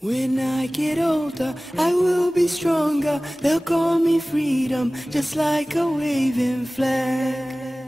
When I get older, I will be stronger. They'll call me freedom, just like a waving flag.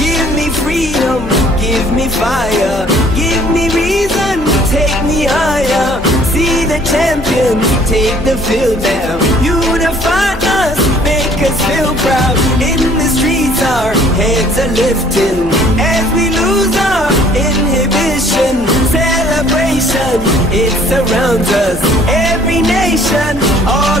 The champions take the field now. Unify us, make us feel proud. In the streets, our heads are lifting as we lose our inhibition. Celebration, it surrounds us. Every nation, all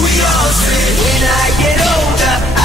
We all say When I get older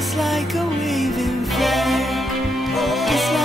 Just like a waving flag. Just like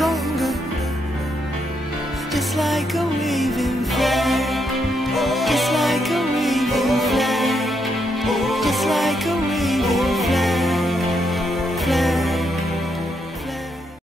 stronger. Just like a waving flag. Just like a waving flag. Just like a waving flag. Flag. Flag.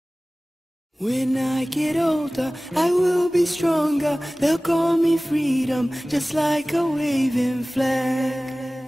When I get older, I will be stronger. They'll call me freedom, just like a waving flag.